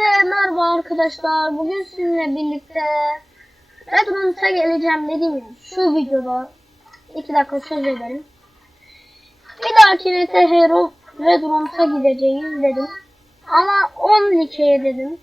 Hepinize merhaba arkadaşlar. Bugün sizinle birlikte Redrums'a geleceğim dediğim şu videoda 2 dakika söz ederim. Bir dahaki Hero Redrums'a gideceğiz dedim. Ama 10 likeye dedim.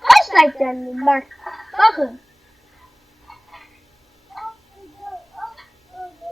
Kaç like geldi bak. Bakın.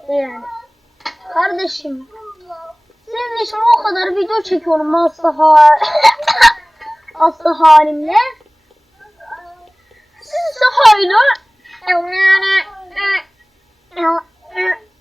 Yani. Kardeşim. Senin için o kadar video çekiyorum hasta hasta halimle. Hala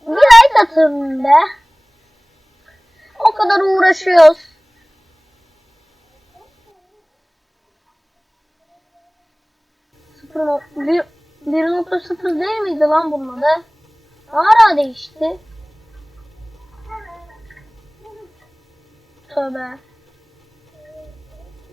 bir like atın be. O kadar uğraşıyoruz. Sıfır no- bir, 1.0 değil miydi lan bunun adı? Hala değişti. Tövbe.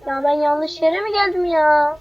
Ya ben yanlış yere mi geldim ya?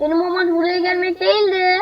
Benim amaç buraya gelmek değildi.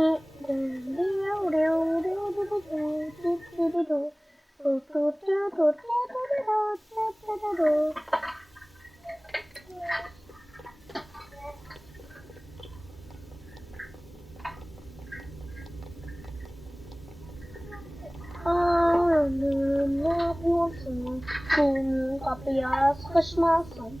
Hanım ne yapıyorsun? Kum kapıya sıkışmasın.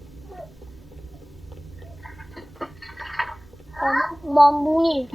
Bam- Bambuni.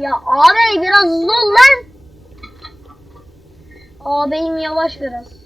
Ya abi biraz hızlı ol lan. Ağabeyim yavaş biraz.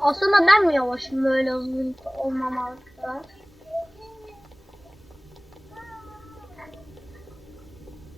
Aslında ben mi yavaşım böyle hızlı olmamakta?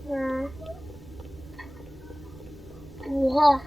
Hmm. Oha.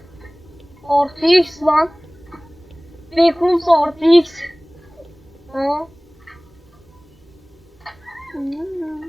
Artı X lan. Backrooms artı X. Ha? Hmm.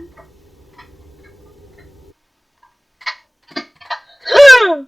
Hı.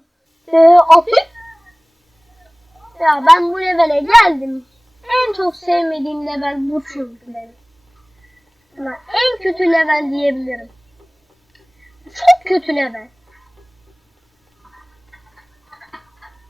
Ee, Afif? Ya ben bu levele geldim. En çok sevmediğim level bu çünkü benim. Ama en kötü level diyebilirim. Çok kötü level.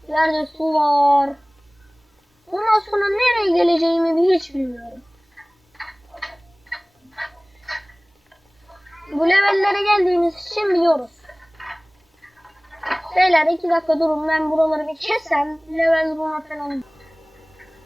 Yerde su var. Ondan sonra nereye geleceğimi hiç bilmiyorum. Bu levellere geldiğimiz için biliyoruz. Beyler iki dakika durun ben buraları bir kesem level buna falan.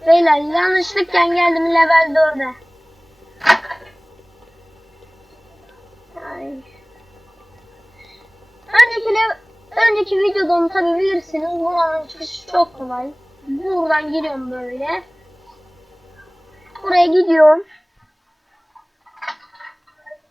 Beyler yanlışlıkken geldim level 4'e. Ay. Önceki level Önceki videodan tabi bilirsiniz buranın çıkışı çok kolay. Buradan giriyorum böyle. Buraya gidiyorum.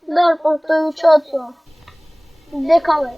4.3'e atıyor. Dekayı.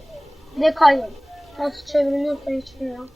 Dekayı. Nasıl çevriliyorsa hiç bilmiyorum.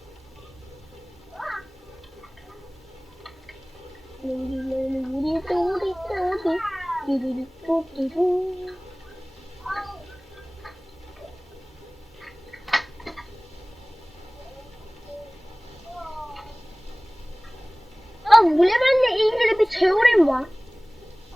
Abi bu levelle ilgili bir teorim var.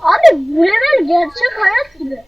Abi bu level gerçek hayat gibi.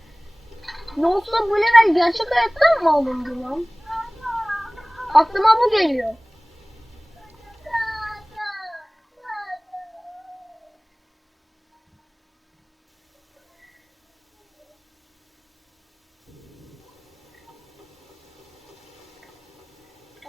Yoksa bu level gerçek hayattan mı alındı lan? Aklıma bu geliyor.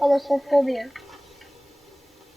Alasofobiya.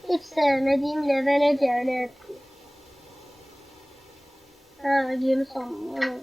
Hiç sevmediğim levele gelip. Ha, gemi sandım.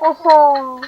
Oho.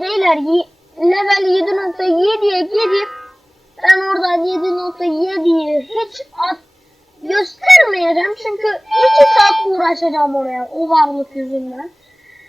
Beyler level 7.7'ye gidip ben oradan 7.7'yi hiç at göstermeyeceğim çünkü 2 saat uğraşacağım oraya o varlık yüzünden.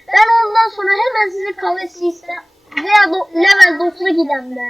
Ben ondan sonra hemen size kavesiste veya do- level 9'a gidem de.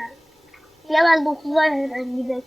Level 9'a hemen gidelim.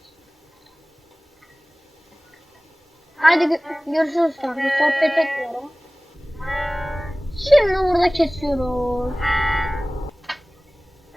Haydi gö- görüşürüz kanka. Sohbet etmiyorum. Şimdi burada kesiyoruz.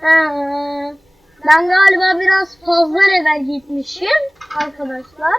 Ha, ben galiba biraz fazla level gitmişim arkadaşlar.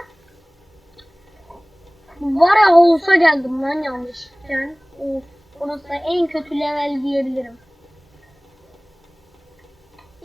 Var ya Hoğuz'a geldim lan yanlışlıkla. Of, orası en kötü level diyebilirim.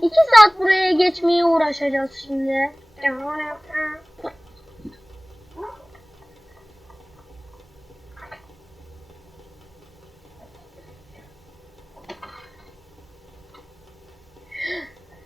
İki saat buraya geçmeye uğraşacağız şimdi.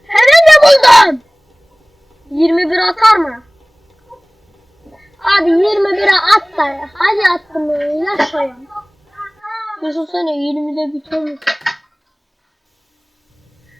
Hemen de buldum. 21 atar mı? Hadi 21'e at da. Hadi attım ya. Yaşayın. Düşünsene 20'de bitiyormuş.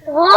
Ha?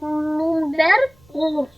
Number olur.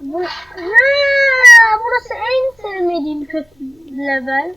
Bu, ha, burası en sevmediğim kötü level.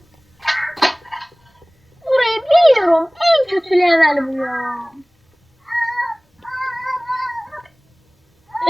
Burayı biliyorum. En kötü level bu ya.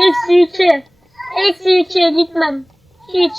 Eksi iki. Eksi ikiye gitmem. Hiç.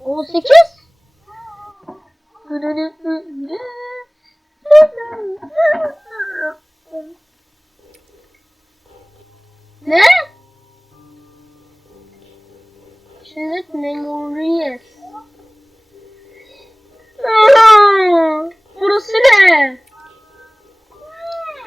18. Ne? Memories. Aa, Burası ne?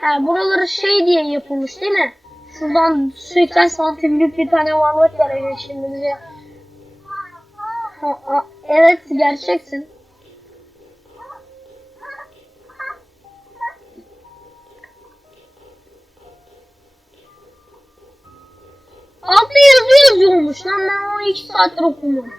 Ha, buraları şey diye yapılmış değil mi? Şuradan 80 santimlik bir tane varlık gelecek şimdi bize. Ha, ha, evet gerçeksin. Altta yazı yazıyormuş lan ben onu 2 saattir okumuyorum.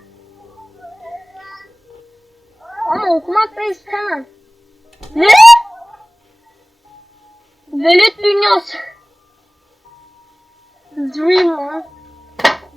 Ama okumak da istemem. Ne? Velet dünyası. Dream lan.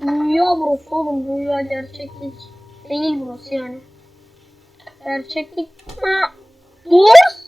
Rüya burası oğlum. Rüya gerçeklik değil burası yani. Gerçeklik. Doors.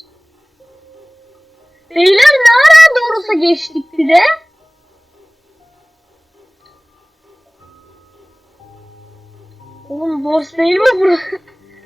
Beyler ne ara Doors'a geçtik bir de? Oğlum Doors değil mi burası?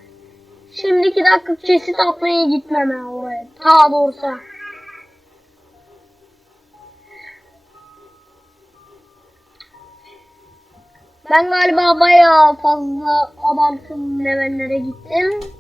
Şimdi iki dakika kesit atmaya gitmem ben oraya. Ta Doors'a. Ben galiba bayağı fazla abartılı levellere gittim.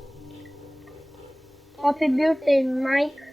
Happy birthday Mike.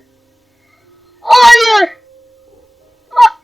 Hayır. Ha.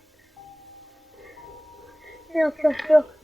Yok yok yok.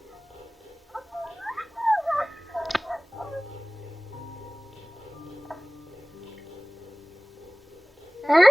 Ha?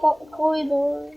Ko koydum.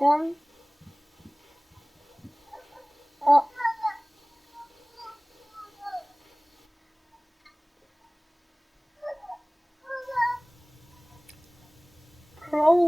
Ben Crow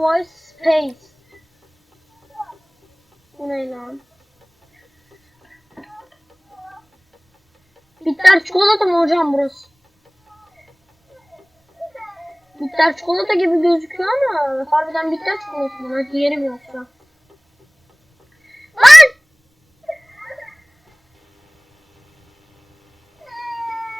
Voice Space. Bu ne lan? Bitter çikolata mı hocam burası? Bitter çikolata gibi gözüküyor ama harbiden bitter çikolata mı? Hadi yerim yoksa.